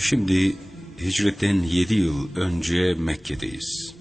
Şimdi hicretten yedi yıl önce Mekke'deyiz.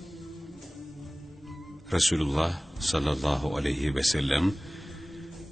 Resulullah sallallahu aleyhi ve sellem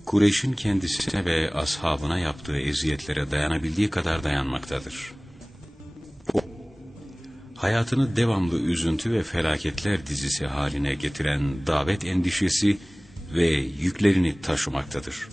Kureyş'in kendisine ve ashabına yaptığı eziyetlere dayanabildiği kadar dayanmaktadır. Hayatını devamlı üzüntü ve felaketler dizisi haline getiren davet endişesi ve yüklerini taşımaktadır.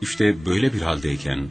İşte böyle bir haldeyken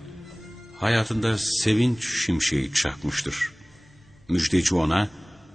hayatında sevinç şimşeği çakmıştır. Müjdeci ona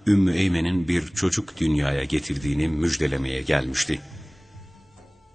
Ümmü Eymen'in bir çocuk dünyaya getirdiğini müjdelemeye gelmişti.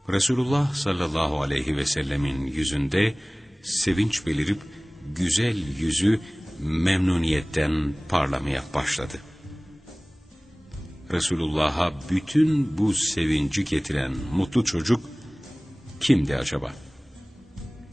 Resulullah sallallahu aleyhi ve sellemin yüzünde sevinç belirip güzel yüzü memnuniyetten parlamaya başladı. Resulullah'a bütün bu sevinci getiren mutlu çocuk kimdi acaba?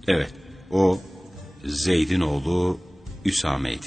Evet, o Zeyd'in oğlu Üsame'ydi.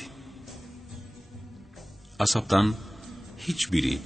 Asaptan hiçbiri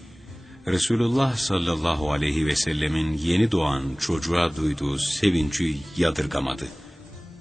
Resulullah sallallahu aleyhi ve sellemin yeni doğan çocuğa duyduğu sevinci yadırgamadı.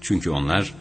Çünkü onlar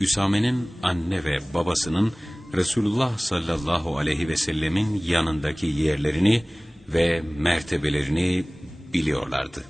Üsame'nin anne ve babasının Resulullah sallallahu aleyhi ve sellemin yanındaki yerlerini ve mertebelerini biliyorlardı.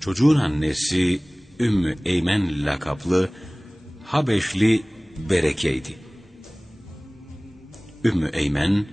Çocuğun annesi Ümmü Eymen lakaplı Habeşli Bereke'ydi. Ümmü Eymen,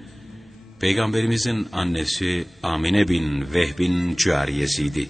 Peygamberimizin annesi Amine bin Vehbin cariyesiydi.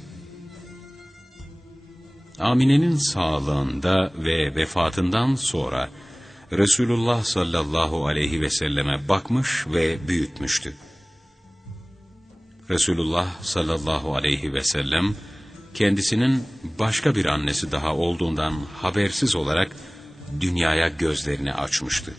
Amine'nin sağlığında ve vefatından sonra Resulullah sallallahu aleyhi ve selleme bakmış ve büyütmüştü. Resulullah sallallahu aleyhi ve sellem kendisinin başka bir annesi daha olduğundan habersiz olarak dünyaya gözlerini açmıştı.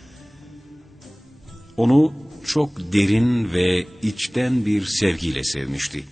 Onu çok derin ve içten bir sevgiyle sevmişti.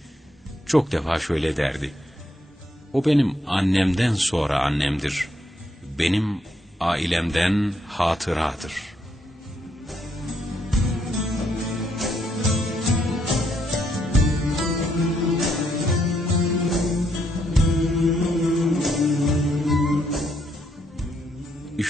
Çok defa şöyle derdi. O benim annemden sonra annemdir. Benim ailemden hatıradır.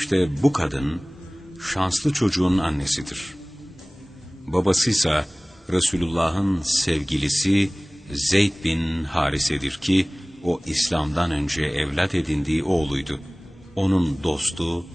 İşte bu kadın şanslı çocuğun annesidir. Babasıysa Resulullah'ın sevgilisi Zeyd bin Harise'dir ki o İslam'dan önce evlat edindiği oğluydu. Onun dostu,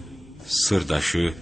sırdaşı,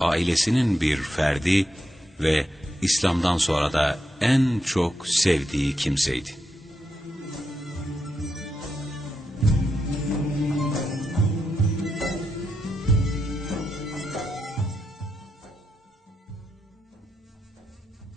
ailesinin bir ferdi ve İslam'dan sonra da en çok sevdiği kimseydi.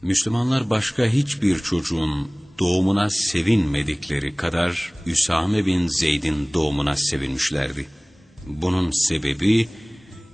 Müslümanlar başka hiçbir çocuğun doğumuna sevinmedikleri kadar Üsame bin Zeyd'in doğumuna sevinmişlerdi. Bunun sebebi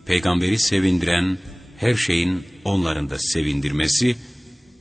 peygamberi sevindiren her şeyin onların da sevindirmesi,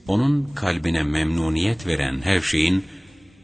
onun kalbine memnuniyet veren her şeyin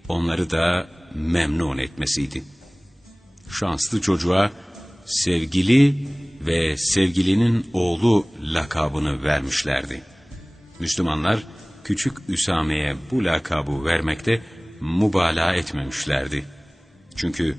onları da memnun etmesiydi. Şanslı çocuğa sevgili ve sevgilinin oğlu lakabını vermişlerdi. Müslümanlar küçük Üsame'ye bu lakabı vermekte mübalağa etmemişlerdi. Çünkü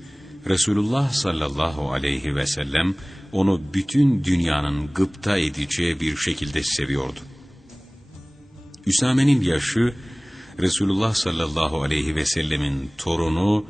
Resulullah sallallahu aleyhi ve sellem onu bütün dünyanın gıpta edeceği bir şekilde seviyordu. Üsame'nin yaşı Resulullah sallallahu aleyhi ve sellemin torunu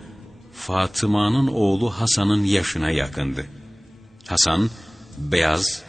Fatıma'nın oğlu Hasan'ın yaşına yakındı. Hasan beyaz,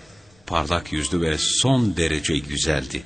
parlak yüzlü ve son derece güzeldi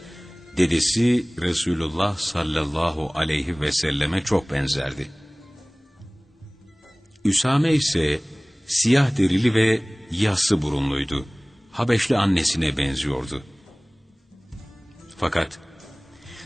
dedesi Resulullah sallallahu aleyhi ve selleme çok benzerdi. Üsame ise siyah derili ve yassı burunluydu. Habeşli annesine benziyordu. Fakat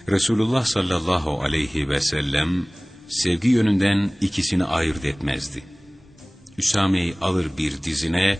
Resulullah sallallahu aleyhi ve sellem sevgi yönünden ikisini ayırt etmezdi. Üsame'yi alır bir dizine,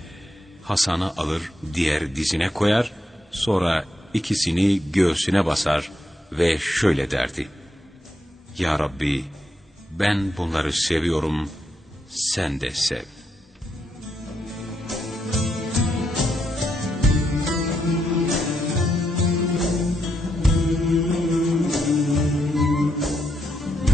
Hasan'ı alır diğer dizine koyar, sonra ikisini göğsüne basar ve şöyle derdi. Ya Rabbi ben bunları seviyorum, sen de sev.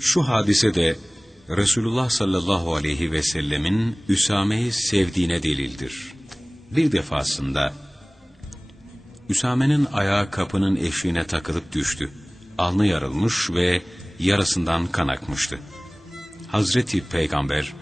Şu hadise de Resulullah sallallahu aleyhi ve sellemin Üsame'yi sevdiğine delildir. Bir defasında Üsame'nin ayağı kapının eşiğine takılıp düştü. Alnı yarılmış ve yarasından kan akmıştı. Hazreti Peygamber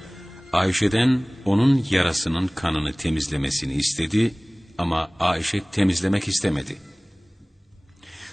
Ayşe'den onun yarasının kanını temizlemesini istedi ama Ayşe temizlemek istemedi.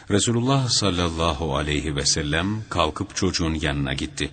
Resulullah sallallahu aleyhi ve sellem kalkıp çocuğun yanına gitti.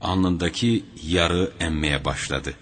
Alnındaki yarı emmeye başladı.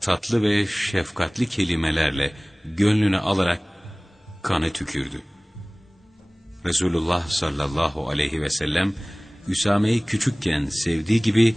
Tatlı ve şefkatli kelimelerle gönlünü alarak kanı tükürdü. Resulullah sallallahu aleyhi ve sellem Üsame'yi küçükken sevdiği gibi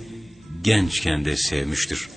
gençken de sevmiştir.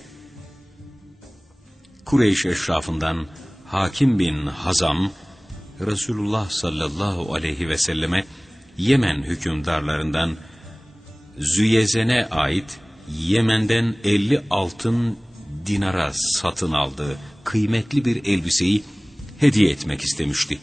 Kureyş eşrafından Hakim bin Hazam, Resulullah sallallahu aleyhi ve selleme Yemen hükümdarlarından Züyezen'e ait Yemen'den 50 altın dinara satın aldığı kıymetli bir elbiseyi hediye etmek istemişti.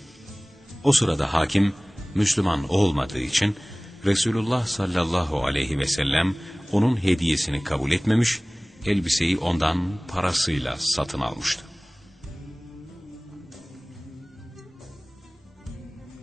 O sırada hakim Müslüman olmadığı için Resulullah sallallahu aleyhi ve sellem onun hediyesini kabul etmemiş, elbiseyi ondan parasıyla satın almıştı.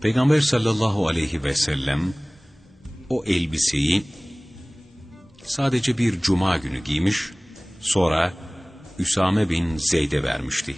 Peygamber sallallahu aleyhi ve sellem o elbiseyi sadece bir cuma günü giymiş, sonra Üsame bin Zeyd'e vermişti.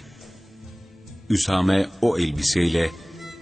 Üsame o elbiseyle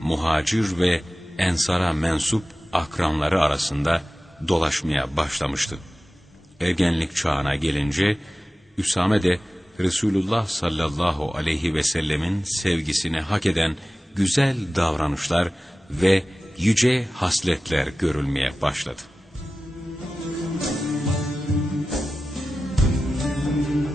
muhacir ve ensara mensup akranları arasında dolaşmaya başlamıştı. Ergenlik çağına gelince Üsame de Resulullah sallallahu aleyhi ve sellemin sevgisini hak eden güzel davranışlar ve yüce hasletler görülmeye başladı.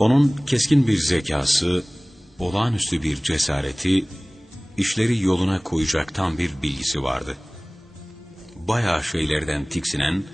Onun keskin bir zekası, olağanüstü bir cesareti, işleri yoluna koyacak tam bir bilgisi vardı. Bayağı şeylerden tiksinen,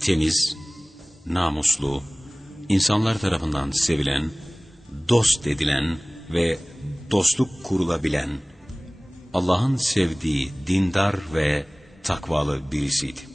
temiz, namuslu, insanlar tarafından sevilen, dost edilen ve dostluk kurulabilen, Allah'ın sevdiği dindar ve takvalı birisiydi.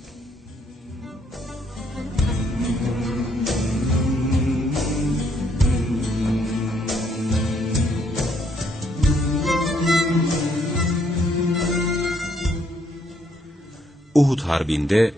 Uhud Harbi'nde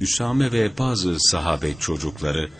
Üsame ve bazı sahabe çocukları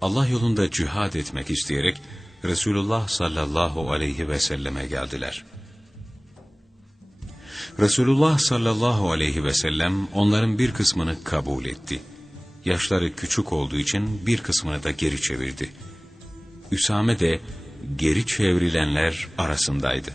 Allah yolunda cihad etmek isteyerek Resulullah sallallahu aleyhi ve selleme geldiler. Resulullah sallallahu aleyhi ve sellem onların bir kısmını kabul etti. Yaşları küçük olduğu için bir kısmını da geri çevirdi. Üsame de geri çevrilenler arasındaydı.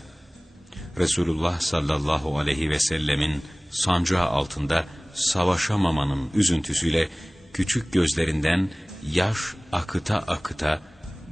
Resulullah sallallahu aleyhi ve sellemin sancağı altında savaşamamanın üzüntüsüyle küçük gözlerinden yaş akıta akıta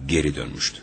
geri dönmüştü.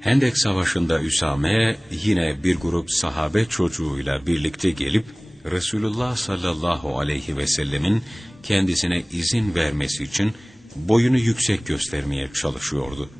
Hendek Savaşı'nda Üsame yine bir grup sahabe çocuğuyla birlikte gelip Resulullah sallallahu aleyhi ve sellemin kendisine izin vermesi için boyunu yüksek göstermeye çalışıyordu.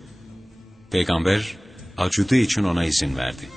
Peygamber acıdığı için ona izin verdi.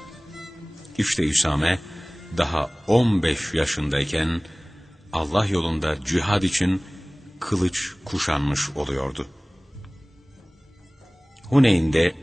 İşte Üsame daha 15 yaşındayken Allah yolunda cihad için kılıç kuşanmış oluyordu. Huneyn'de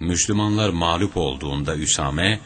Müslümanlar mağlup olduğunda Üsame,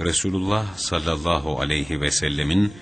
Resulullah sallallahu aleyhi ve sellemin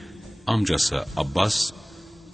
amcası Abbas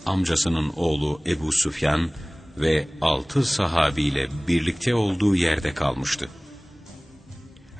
amcasının oğlu Ebu Süfyan ve altı sahabiyle birlikte olduğu yerde kalmıştı.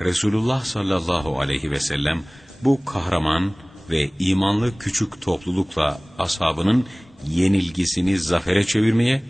Resulullah sallallahu aleyhi ve sellem bu kahraman ve imanlı küçük toplulukla ashabının yenilgisini zafere çevirmeye,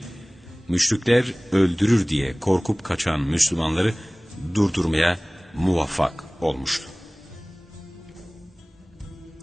müşrikler öldürür diye korkup kaçan Müslümanları durdurmaya muvaffak olmuştu.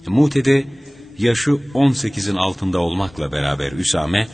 Mute'de yaşı 18'in altında olmakla beraber Üsame,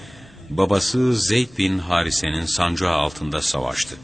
babası Zeyd bin Harise'nin sancağı altında savaştı.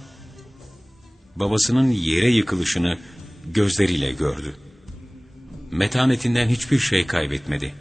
babasının yere yıkılışını gözleriyle gördü. Metanetinden hiçbir şey kaybetmedi.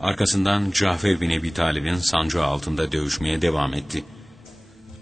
Arkasından Cafer bin Ebi Talib'in sancağı altında dövüşmeye devam etti.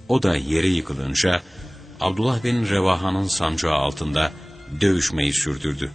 O da yere yıkılınca Abdullah bin Revaha'nın sancağı altında dövüşmeyi sürdürdü.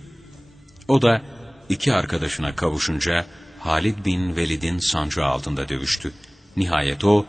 O da iki arkadaşına kavuşunca Halid bin Velid'in sancağı altında dövüştü. Nihayet o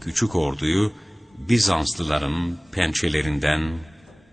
küçük orduyu Bizanslıların pençelerinden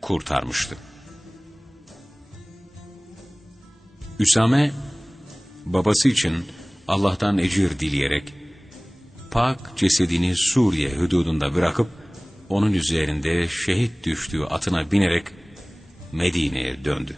kurtarmıştı. Üsame babası için Allah'tan ecir dileyerek pak cesedini Suriye hududunda bırakıp onun üzerinde şehit düştüğü atına binerek Medine'ye döndü.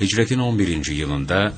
Hicretin 11. yılında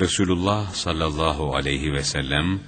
Resulullah sallallahu aleyhi ve sellem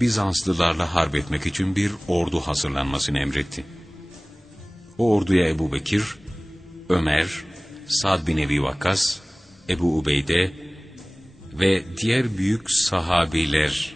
Bizanslılarla harp etmek için bir ordu hazırlanmasını emretti. O orduya Ebu Bekir, Ömer, Sad bin Ebi Vakkas, Ebu Ubeyde ve diğer büyük sahabiler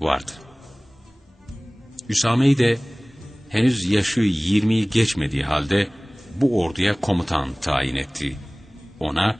vardı. Üsame'yi de henüz yaşı 20'yi geçmediği halde bu orduya komutan tayin etti. Ona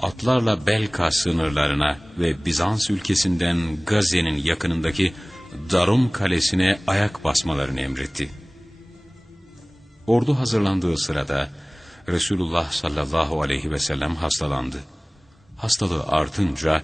atlarla Belka sınırlarına ve Bizans ülkesinden Gazze'nin yakınındaki Darum kalesine ayak basmalarını emretti. Ordu hazırlandığı sırada Resulullah sallallahu aleyhi ve sellem hastalandı. Hastalığı artınca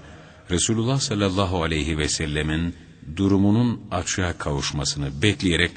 Resulullah sallallahu aleyhi ve sellemin durumunun açığa kavuşmasını bekleyerek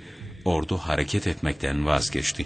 ordu hareket etmekten vazgeçti.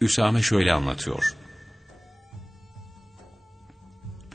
Üsame şöyle anlatıyor.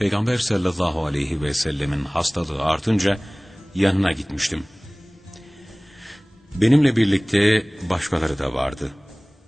Peygamber sallallahu aleyhi ve sellemin hastalığı artınca yanına gitmiştim. Benimle birlikte başkaları da vardı.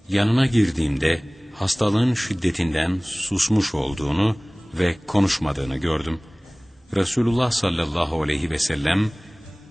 Yanına girdiğimde hastalığın şiddetinden susmuş olduğunu ve konuşmadığını gördüm. Resulullah sallallahu aleyhi ve sellem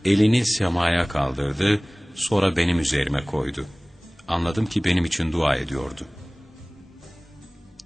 elini semaya kaldırdı, sonra benim üzerime koydu. Anladım ki benim için dua ediyordu.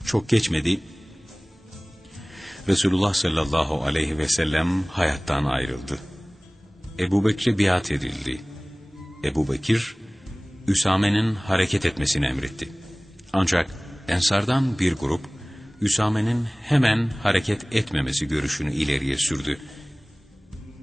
Çok geçmedi, Resulullah sallallahu aleyhi ve sellem hayattan ayrıldı. Ebu Bekir'e biat edildi. Ebu Bekir, Üsame'nin hareket etmesini emretti. Ancak Ensardan bir grup, Üsame'nin hemen hareket etmemesi görüşünü ileriye sürdü.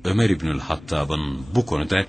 Ömer İbnül Hattab'ın bu konuda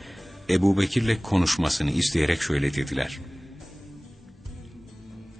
Ebu Bekir'le konuşmasını isteyerek şöyle dediler.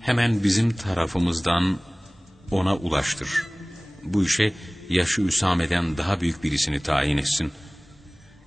Hemen bizim tarafımızdan ona ulaştır bu işe yaşı Üsame'den daha büyük birisini tayin etsin.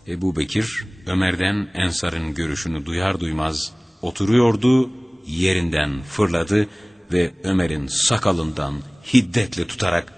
Ebu Bekir, Ömer'den Ensar'ın görüşünü duyar duymaz oturuyordu, yerinden fırladı ve Ömer'in sakalından hiddetle tutarak,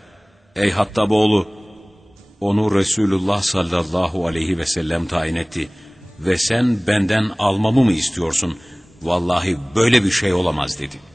''Ey Hattaboğlu, onu Resulullah sallallahu aleyhi ve sellem tayin etti ve sen benden almamı mı istiyorsun? Vallahi böyle bir şey olamaz.'' dedi.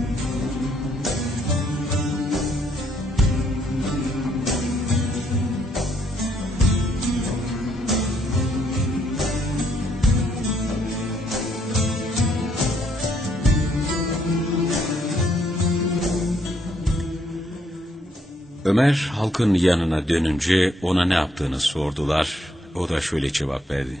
Ömer halkın yanına dönünce ona ne yaptığını sordular. O da şöyle cevap verdi.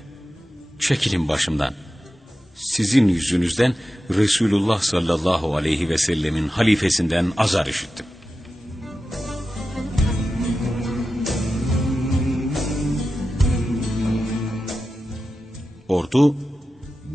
Çekilin başımdan. Sizin yüzünüzden Resulullah sallallahu aleyhi ve sellemin halifesinden azar işittim. Ordu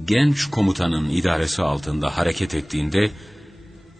genç komutanın idaresi altında hareket ettiğinde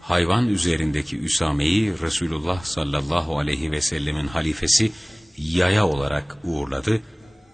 hayvan üzerindeki Üsame'yi Resulullah sallallahu aleyhi ve sellemin halifesi yaya olarak uğurladı.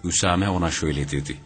Üsame ona şöyle dedi.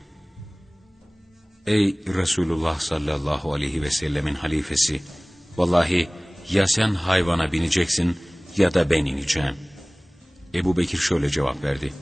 Ey Resulullah sallallahu aleyhi ve sellemin halifesi! Vallahi ya sen hayvana bineceksin ya da ben ineceğim. Ebu Bekir şöyle cevap verdi.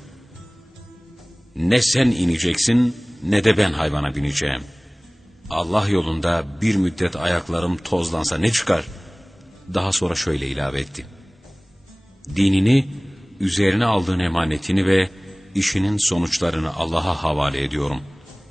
Ne sen ineceksin ne de ben hayvana bineceğim. Allah yolunda bir müddet ayaklarım tozlansa ne çıkar? Daha sonra şöyle ilave etti. Dinini, üzerine aldığın emanetini ve işinin sonuçlarını Allah'a havale ediyorum.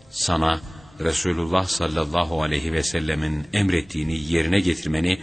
Sana Resulullah sallallahu aleyhi ve sellemin emrettiğini yerine getirmeni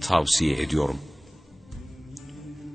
tavsiye ediyorum.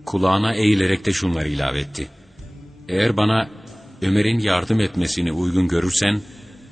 Kulağına eğilerek de şunları ilave etti. Eğer bana Ömer'in yardım etmesini uygun görürsen,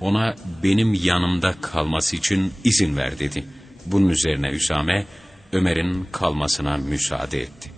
ona benim yanımda kalması için izin ver dedi. Bunun üzerine Üsame Ömer'in kalmasına müsaade etti.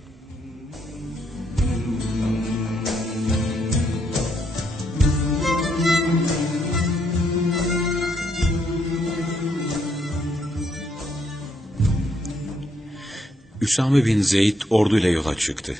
Üsame bin Zeyd orduyla yola çıktı.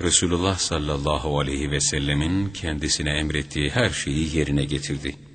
Resulullah sallallahu aleyhi ve sellemin kendisine emrettiği her şeyi yerine getirdi.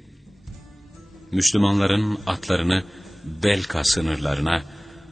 Müslümanların atlarını Belka sınırlarına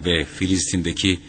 ve Filistin'deki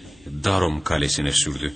Darum kalesine sürdü.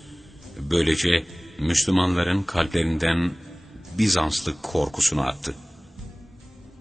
Böylece Müslümanların kalplerinden Bizanslı korkusunu attı.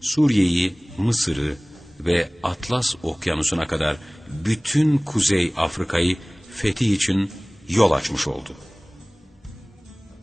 Suriye'yi, Mısır'ı ve Atlas okyanusuna kadar bütün Kuzey Afrika'yı fethi için yol açmış oldu.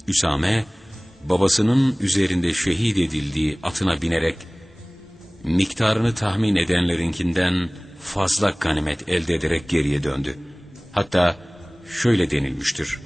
Üsame, babasının üzerinde şehit edildiği atına binerek, miktarını tahmin edenlerinkinden fazla ganimet elde ederek geriye döndü. Hatta şöyle denilmiştir.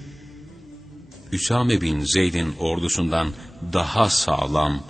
Üsame bin Zeyd'in ordusundan daha sağlam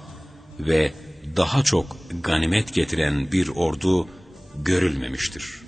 ve daha çok ganimet getiren bir ordu görülmemiştir.''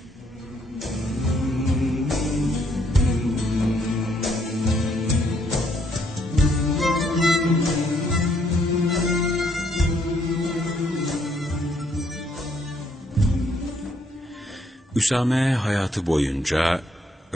Üsame hayatı boyunca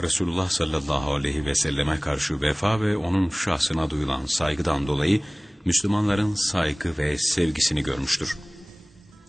Resulullah sallallahu aleyhi ve selleme karşı vefa ve onun şahsına duyulan saygıdan dolayı Müslümanların saygı ve sevgisini görmüştür.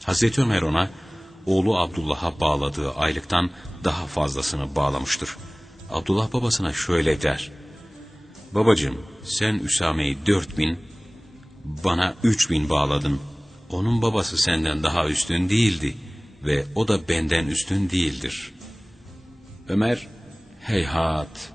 Hazreti Ömer ona oğlu Abdullah'a bağladığı aylıktan daha fazlasını bağlamıştır. Abdullah babasına şöyle der. Babacım sen Üsame'yi dört bin, bana üç bin bağladın. Onun babası senden daha üstün değildi ve o da benden üstün değildir. Ömer, heyhat,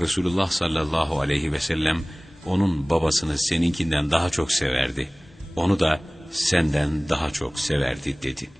Resulullah sallallahu aleyhi ve sellem onun babasını seninkinden daha çok severdi. Onu da senden daha çok severdi dedi.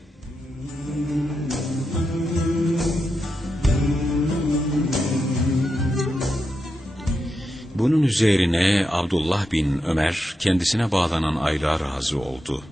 Bunun üzerine Abdullah bin Ömer kendisine bağlanan aylığa razı oldu.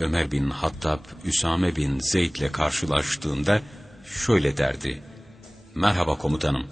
Ömer bin Hattab, Üsame bin Zeyd ile karşılaştığında şöyle derdi. Merhaba komutanım.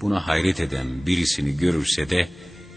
Buna hayret eden birisini görürse de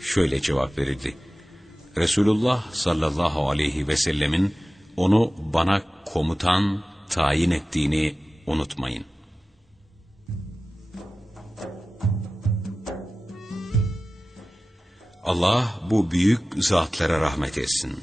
şöyle cevap verirdi. Resulullah sallallahu aleyhi ve sellemin onu bana komutan tayin ettiğini unutmayın. Allah bu büyük zatlara rahmet etsin.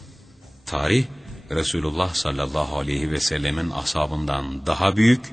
Tarih Resulullah sallallahu aleyhi ve sellemin ashabından daha büyük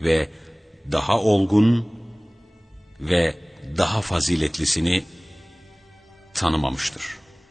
ve daha olgun ve daha faziletlisini tanımamıştır.